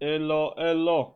Elo, elo.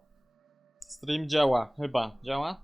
Stream działa, chyba. Działa?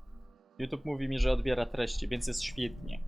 YouTube mówi mi, że odbiera treści, więc jest świetnie.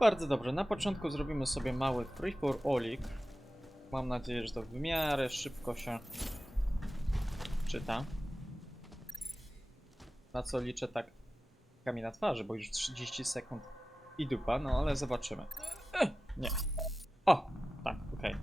Bardzo dobrze. Na początku zrobimy sobie mały free for allik. Mam nadzieję, że to w miarę szybko się czyta. Na co liczę tak kami na twarzy, bo już 30 sekund i dupa, no ale zobaczymy. Eh, nie. O! Tak, okej.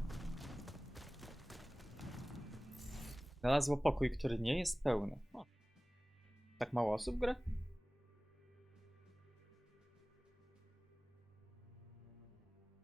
Znalazło pokój, który nie jest pełny. O. Tak mało osób gra?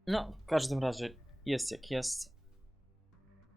No, w każdym razie jest jak jest.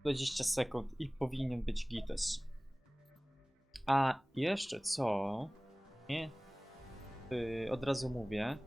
20 sekund i powinien być gites. A jeszcze co? Nie. Yy, od razu mówię.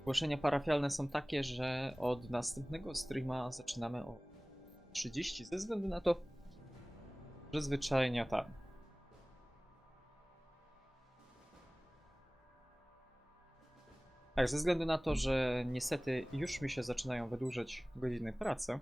Zgłoszenia parafialne są takie, że od następnego streama zaczynamy o 30 ze względu na to, że zwyczajnie tam. Tak, ze względu na to, że niestety już mi się zaczynają wydłużać godziny pracy.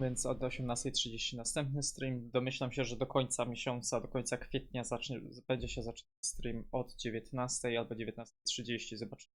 Więc od 18.30 następny stream. Domyślam się, że do końca miesiąca, do końca kwietnia zacznie, będzie się zaczynał stream od 19.00 albo 19.30. Zobaczymy.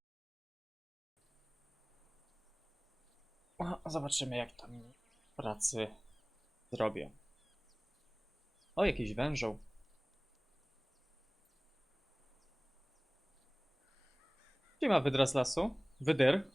O, Zobaczymy, jak tam pracy zrobię. O, jakiś wężoł. Gdzie ma wydra z lasu? Wydyr.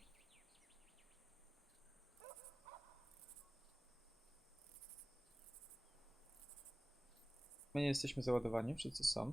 My nie jesteśmy załadowani, wszyscy są.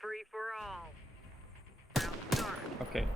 Free for all. Round start. Okej.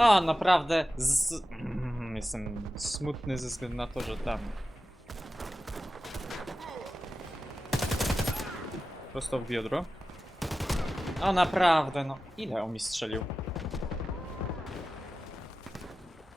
A, naprawdę. Z... Mm, Jestem smutny ze względu na to, że tam. Prosto w biodro. A, naprawdę, no. Ile on mi strzelił?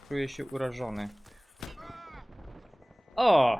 Czuję się urażony. O!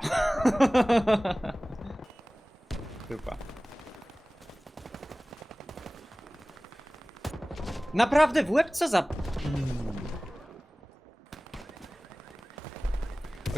Dupa. Naprawdę w łeb co za...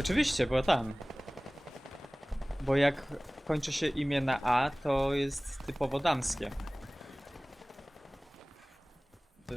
Oczywiście, bo tam. Bo jak kończy się imię na A, to jest typowo damskie.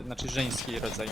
Znaczy żeński rodzaj.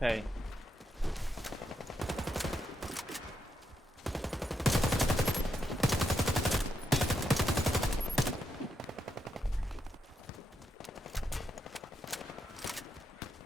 Hej.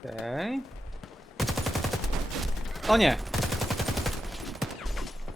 Okej. Nie!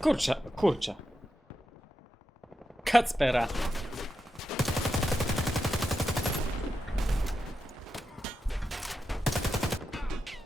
Kurczę, kurczę. Kacpera.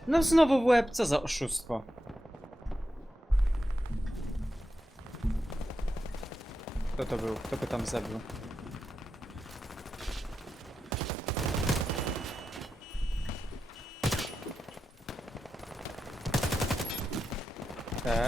No znowu w łeb, co za oszustwo. Kto to był? Kto go tam zabił?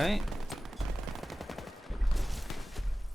Okej.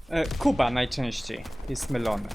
E, Kuba najczęściej jest mylony.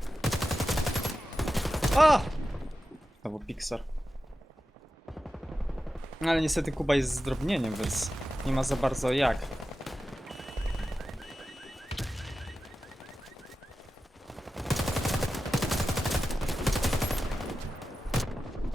A! Znowu Pixar. Ale niestety Kuba jest zdrobnieniem, więc nie ma za bardzo jak.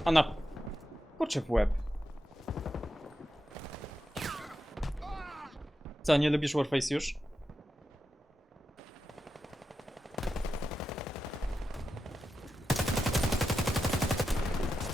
Ona... Kurczę w łeb. Co, nie lubisz Warface już?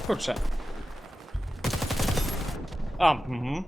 Kurczę. A, mhm.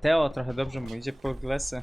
Teo trochę dobrze mu idzie po glesy.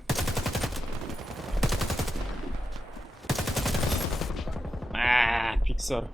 Aaaa, Pixar.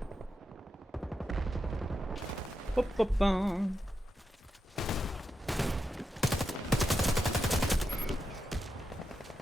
Pop, pop, pam.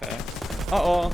Okej. O, o.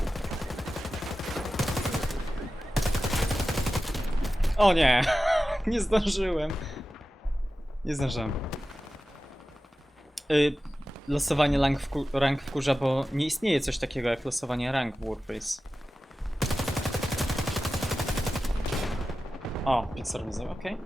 O nie, nie zdążyłem. Nie zdążyłem. Y, losowanie rank, wku rank wkurza, bo nie istnieje coś takiego jak losowanie rank w Warface. O, widzę, okej.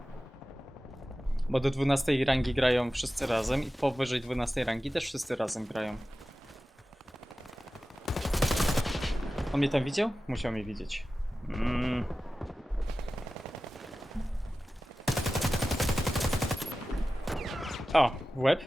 Bo do 12 rangi grają wszyscy razem i powyżej 12 rangi też wszyscy razem grają. On mnie tam widział? Musiał mnie widzieć. Mm. O, w łeb.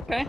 Okej.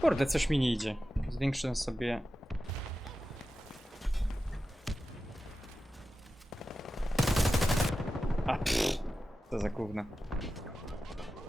Kurde, coś mi nie idzie. Zwiększę sobie. A, pff, to za gówno.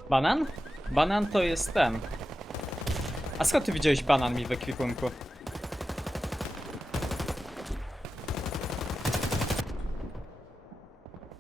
Banan? Banan to jest ten. A skąd ty widziałeś banan mi w ekwipunku?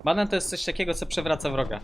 Banan to jest coś takiego, co przewraca wroga.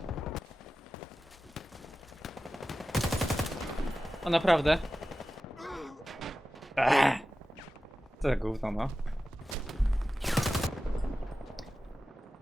O, naprawdę? Za gówno, no.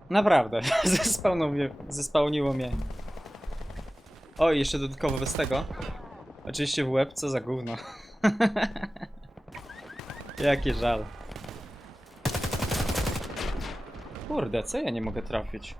Naprawdę, zespałniło mnie, zespałniło mnie. O, jeszcze dodatkowo bez tego. Oczywiście w łeb, co za gówno. Jaki żal. Kurde, co ja nie mogę trafić?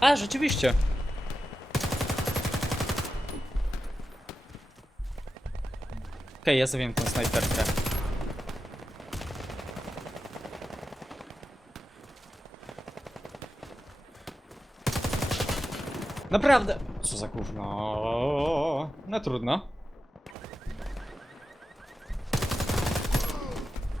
A, rzeczywiście. Okej, ja zawiłem tą snajperkę. Naprawdę! Co za gówno? No trudno.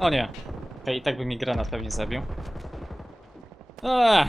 O nie. Okej, i tak by mi granat pewnie zabił. A,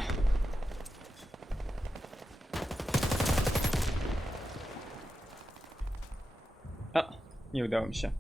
nie udało mi się.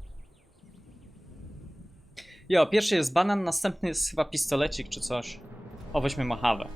Jo, pierwszy jest banan, następny jest chyba pistolecik czy coś. O, weźmy Mojave.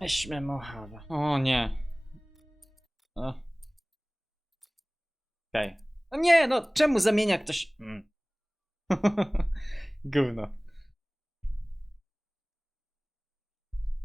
Weźmy Mojave. O nie. O. Okej. No nie, no czemu zamienia ktoś... Mm. Gówno.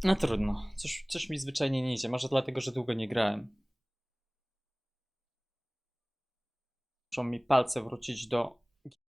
No trudno. Coś, coś mi zwyczajnie nie idzie. Może dlatego, że długo nie grałem. Muszą mi palce wrócić do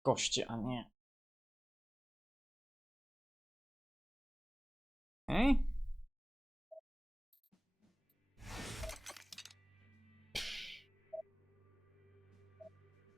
kości, a nie. Okej.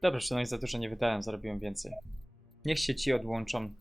Dobra, przynajmniej za dużo nie wydałem, zarobiłem więcej. Niech się ci odłączą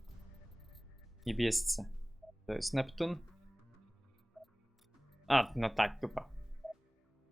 niebiescy. To jest Neptun. A, no tak, dupa.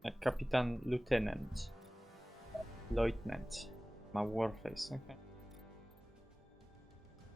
Jak Kapitan Lieutenant. Lieutenant. Ma Warface, okej.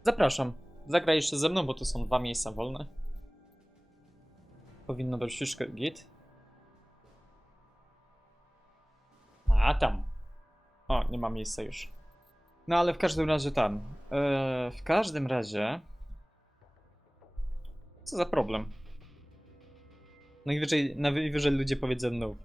Zapraszam. Zagraj jeszcze ze mną, bo tu są dwa miejsca wolne. Powinno być wszystko git. A tam. O, nie ma miejsca już. No ale w każdym razie tam. Eee, w każdym razie. Co za problem? Najwyżej, najwyżej ludzie powiedzą no.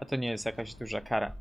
A to nie jest jakaś duża kara.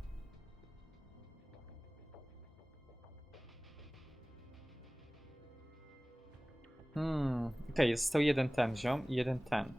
To jeden ten ziom i jeden ten.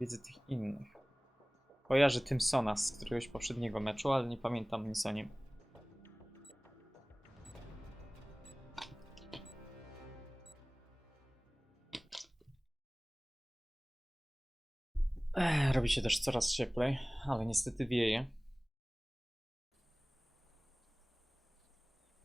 Widzę tych innych. Kojarzę Timsona z któregoś poprzedniego meczu, ale nie pamiętam nic o nim. Ech, robi się też coraz cieplej, ale niestety wieje.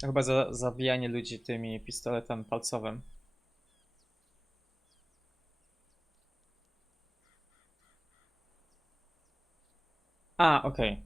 Chyba za zabijanie ludzi tymi pistoletem palcowym. A, okej.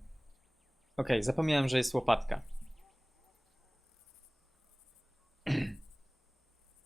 Okej, zapomniałem, że jest łopatka.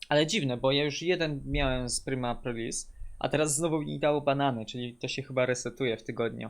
Ale dziwne, bo ja już jeden miałem z Prima Aprilis, a teraz znowu mi dało banany, czyli to się chyba resetuje w tygodniu.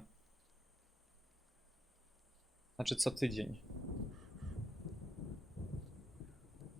Znaczy co tydzień.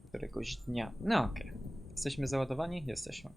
Któregoś dnia. No okej. Jesteśmy załadowani? Jesteśmy.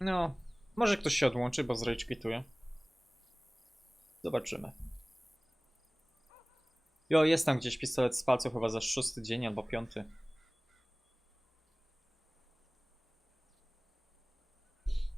No, może ktoś się odłączy, bo zrage quituje. Zobaczymy. Jo, jest tam gdzieś pistolet z palców chyba za szósty dzień albo piąty.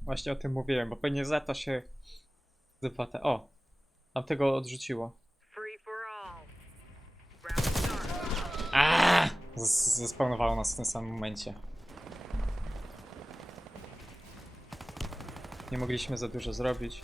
Właśnie o tym mówiłem, bo pewnie za to się wypłata. O! Tam tego odrzuciło. Aaaa! Zespawnowało nas w tym samym momencie. Nie mogliśmy za dużo zrobić.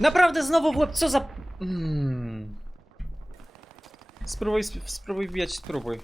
Naprawdę znowu w łeb, co za... Mm. Spróbuj, sp- spróbuj wbijać, spróbuj.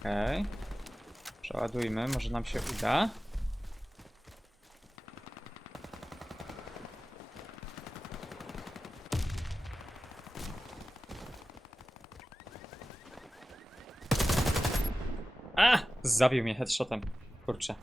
Okej. Przeładujmy, może nam się uda. A! Zabił mnie headshotem. Kurczę.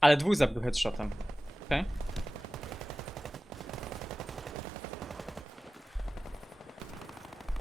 Ale dwóch zabił headshotem. Okej.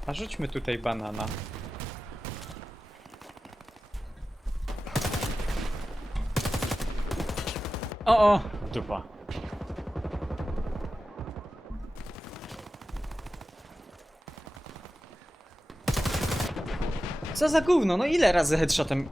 A rzućmy tutaj banana. O, o! Dupa. Co za gówno? No ile razy headshotem?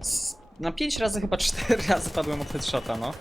Na 5 razy chyba 4 razy padłem od headshota, no.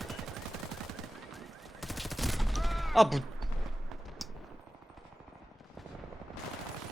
O, bu...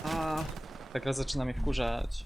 A, ta gra zaczyna mnie wkurzać.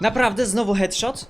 Naprawdę? Znowu headshot?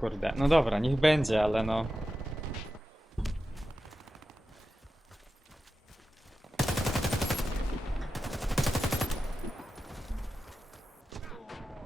Kurde, no dobra, niech będzie, ale no.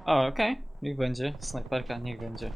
O, okej, niech będzie. Snajperka, niech będzie.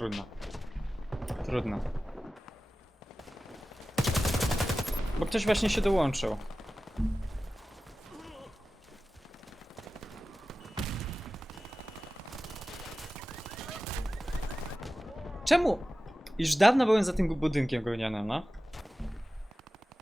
Trudno. Trudno. Bo ktoś właśnie się dołączył. Czemu? Już dawno byłem za tym budynkiem gównianym, no.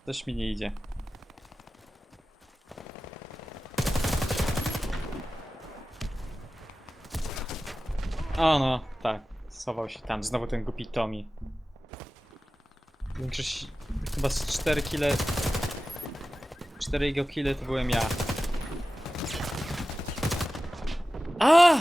Coś mi nie idzie. O no, tak. Schował się tam. Znowu ten głupi Tommy. Większość, chyba z 4 kile... 4 jego kile to byłem ja. A!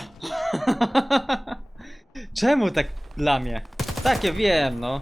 Czemu tak dla mnie? Tak, ja wiem, no.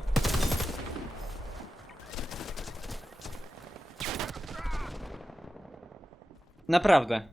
Naprawdę.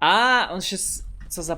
A, on się... s- Co za...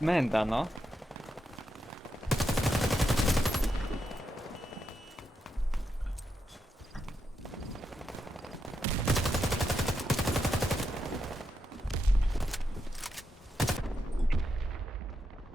Menda, no.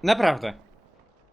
Naprawdę.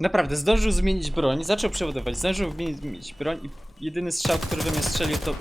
Naprawdę, zdążył zmienić broń, zaczął przeładować, zdążył zmienić broń i jedyny strzał, który we mnie strzelił to...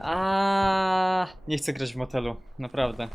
A, Nie chcę grać w motelu, naprawdę.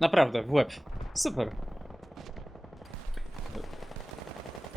Naprawdę, w łeb. Super.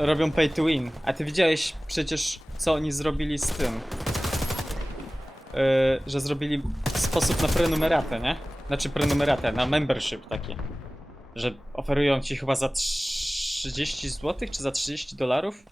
Robią pay to win. A ty widziałeś przecież, co oni zrobili z tym. Yy, że zrobili sposób na prenumeratę, nie? Znaczy prenumeratę, na membership taki. Że oferują ci chyba za 30 zł, czy za 30 dolarów?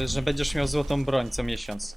Yy, że będziesz miał złotą broń co miesiąc.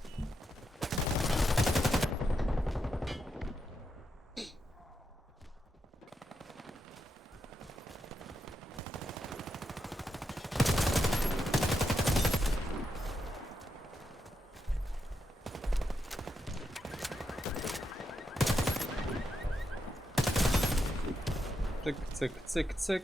Cyk, cyk, cyk.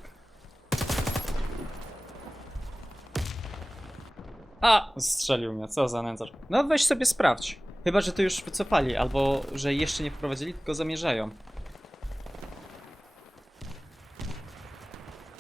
A! Strzelił mnie, co za nędzarz. No weź sobie sprawdź. Chyba, że to już wycofali, albo że jeszcze nie wprowadzili, tylko zamierzają.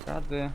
Rady.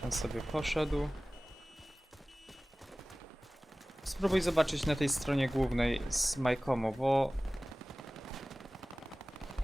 Ten sobie poszedł. Spróbuj zobaczyć na tej stronie głównej z Majkomu, bo...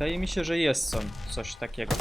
Wydaje mi się, że jest są coś takiego.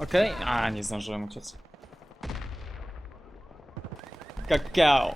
Okej, a nie zdążyłem uciec. Kakao.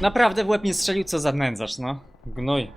Naprawdę w łeb nie strzelił, co za nędzarz, no. Gnój.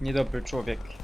Niedobry człowiek.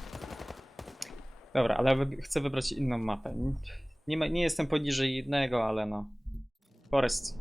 Dobra, ale chcę wybrać inną mapę. Nie, ma, nie jestem poniżej jednego, ale no. Forest.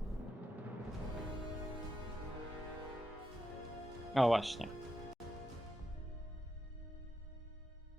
O, właśnie.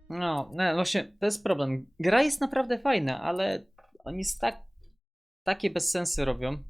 No, no, właśnie, to jest problem. Gra jest naprawdę fajna, ale oni z tak, takie bezsensy robią.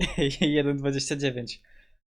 1.29.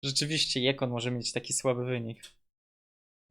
Rzeczywiście, Jekon może mieć taki słaby wynik.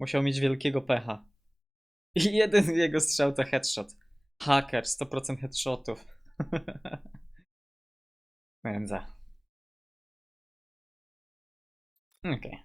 Musiał mieć wielkiego pecha. I jeden jego strzał to headshot. Hacker, 100% headshotów. Nędza. Okej.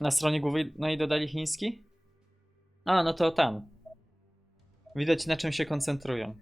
Na stronie głównej dodali chiński? A, no to tam. Widać na czym się koncentrują.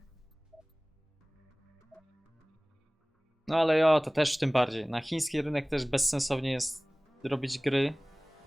No ale jo, to też tym bardziej. Na chiński rynek też bezsensownie jest robić gry,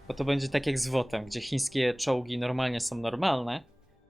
bo to będzie tak jak z WOTem, gdzie chińskie czołgi normalnie są normalne,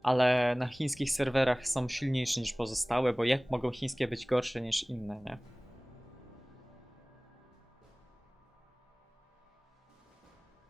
ale na chińskich serwerach są silniejsze niż pozostałe, bo jak mogą chińskie być gorsze niż inne, nie?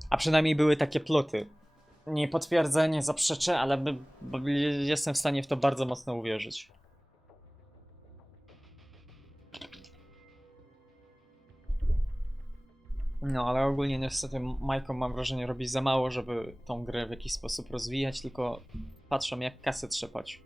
A przynajmniej były takie ploty. Nie potwierdzę, nie zaprzeczę, ale by, jestem w stanie w to bardzo mocno uwierzyć. No, ale ogólnie niestety Majko mam wrażenie robi za mało, żeby tą grę w jakiś sposób rozwijać, tylko patrzą jak kasę trzepać.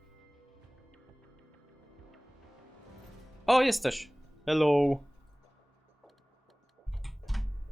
O, jesteś! Hello!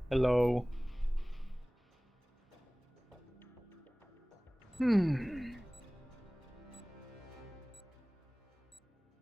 Hello! Hmm.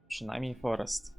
Przynajmniej Forest.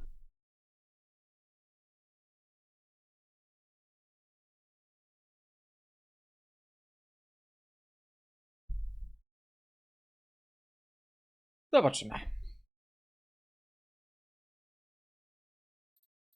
Zobaczymy.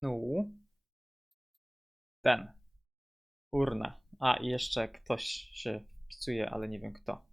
No. Ten. Urna. A, i jeszcze ktoś się wpisuje, ale nie wiem kto.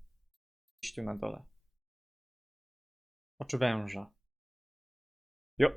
Gdzieś tu na dole. Oczy węża. Jo.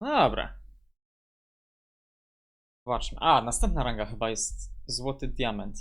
No dobra. Zobaczmy. A, następna ranga chyba jest złoty diament.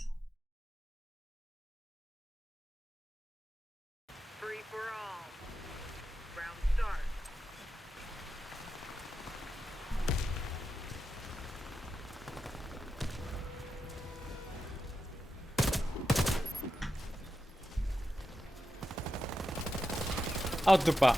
O dupa.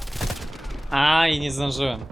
Aj, nie zdążyłem.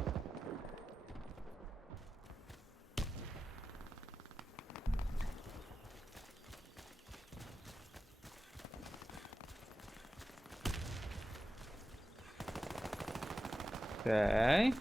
Okej.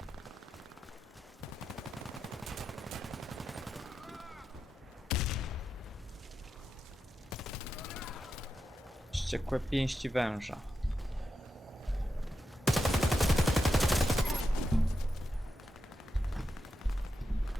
Wściekłe pięści węża.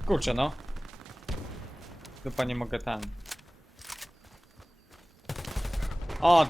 Kurczę, no. Dupa nie mogę ten. O!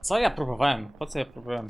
Co ja próbowałem? Po co ja próbowałem?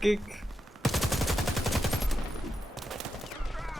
Pyk.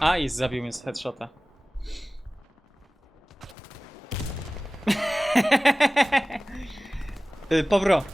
A, i zabił mnie z headshota. Y, Powro.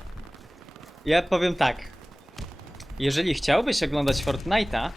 Ja powiem tak. Jeżeli chciałbyś oglądać Fortnite'a,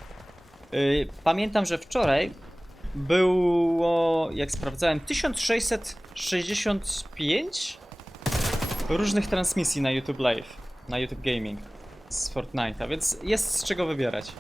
y, pamiętam, że wczoraj było, jak sprawdzałem, 1665 różnych transmisji na YouTube Live, na YouTube Gaming z Fortnite'a, więc jest z czego wybierać.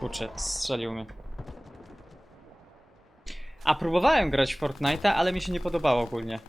Kurczę, strzelił mnie. A próbowałem grać w Fortnite'a, ale mi się nie podobało ogólnie.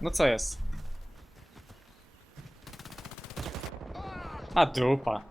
No co jest? A dupa.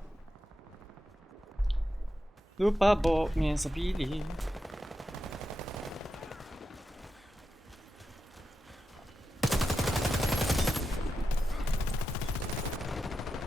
Dupa, bo mnie zabili.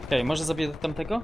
Okej, może zabiję tamtego?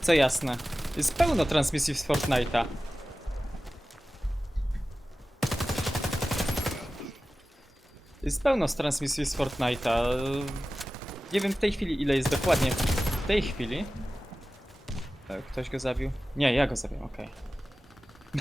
Co jasne. Jest pełno transmisji z Fortnite'a. Jest pełno z transmisji z Fortnite'a. Nie wiem w tej chwili ile jest dokładnie. W tej chwili. E, Ktoś go zabił? Nie, ja go zabiłem, okej.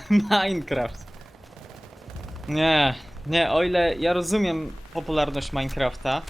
Minecraft. Nie, nie, o ile ja rozumiem popularność Minecrafta,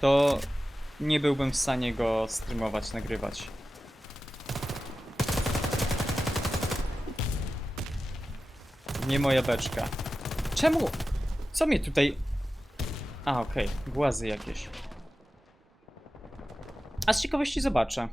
to nie byłbym w stanie go streamować, nagrywać. Nie moja beczka. Czemu? Co mnie tutaj... A, okej, głazy jakieś. A z ciekawości zobaczę.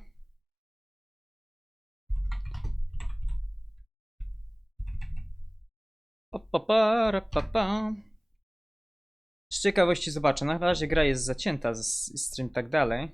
Z ciekawości zobaczę. Na razie gra jest zacięta, z- stream tak dalej.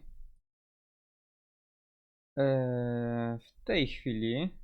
Eee, w tej chwili.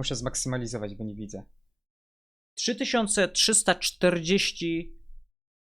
Muszę zmaksymalizować, bo nie widzę. 3340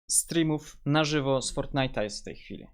streamów na żywo z Fortnite'a jest w tej chwili.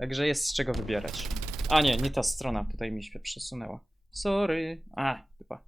Także jest z czego wybierać. A nie, nie ta strona, tutaj mi się przesunęła. Sorry. A, chyba.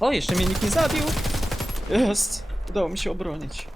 O, jeszcze mnie nikt nie zabił. Jest. Udało mi się obronić.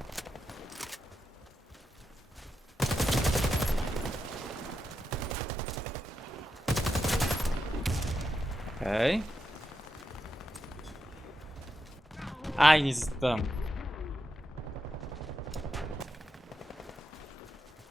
Okej. Aj, nic.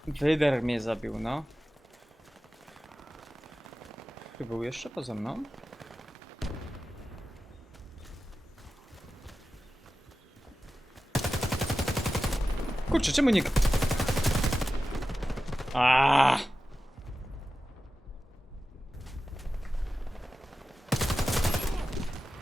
Wyder mnie zabił, no. Czy był jeszcze poza mną? Kurczę, czemu nie... A!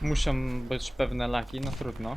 Muszą być pewne laki, no trudno.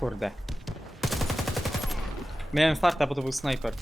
Kurde. Miałem farta, bo to był snajper.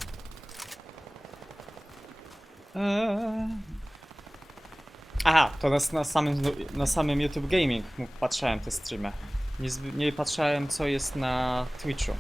Eee. Aha, to na, na, samym, na samym YouTube Gaming patrzałem te streamy. Nie, nie patrzałem co jest na Twitchu.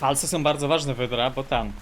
Palce są bardzo ważne wydra, bo tam.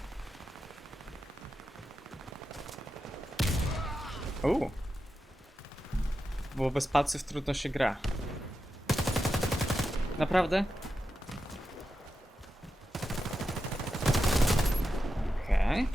Uuu. Bo bez palców trudno się gra. Naprawdę? Okej.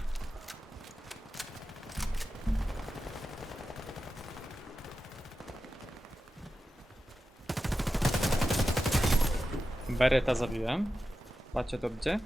Bereta zabiłem. Macie dobrze?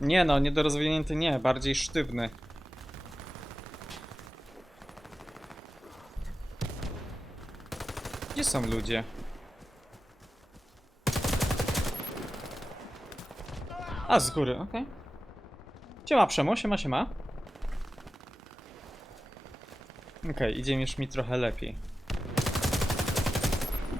Nie no, niedorozwinięty nie, bardziej sztywny. Gdzie są ludzie? A, z góry, okej. Siema Przemo, siema, siema. Okej, idzie już mi trochę lepiej.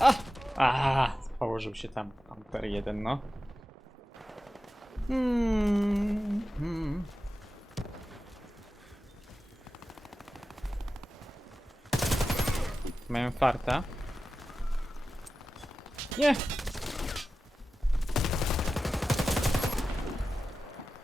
A! A! Położył się tam. Amper jeden, no. Hmm, hmm. Mają farta. Nie!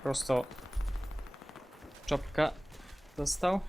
Prosto czopka dostał.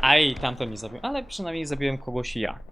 Aj, tamto mi zabił, ale przynajmniej zabiłem kogoś ja.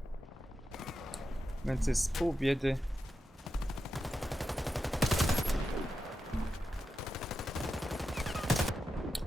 Więc jest pół biedy.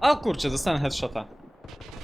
O kurczę, dostałem headshota.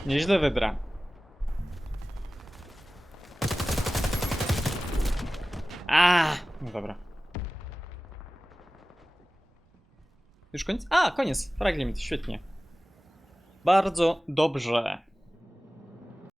Nieźle wydra. A, no dobra. Już koniec? A, koniec. Frag świetnie. Bardzo dobrze.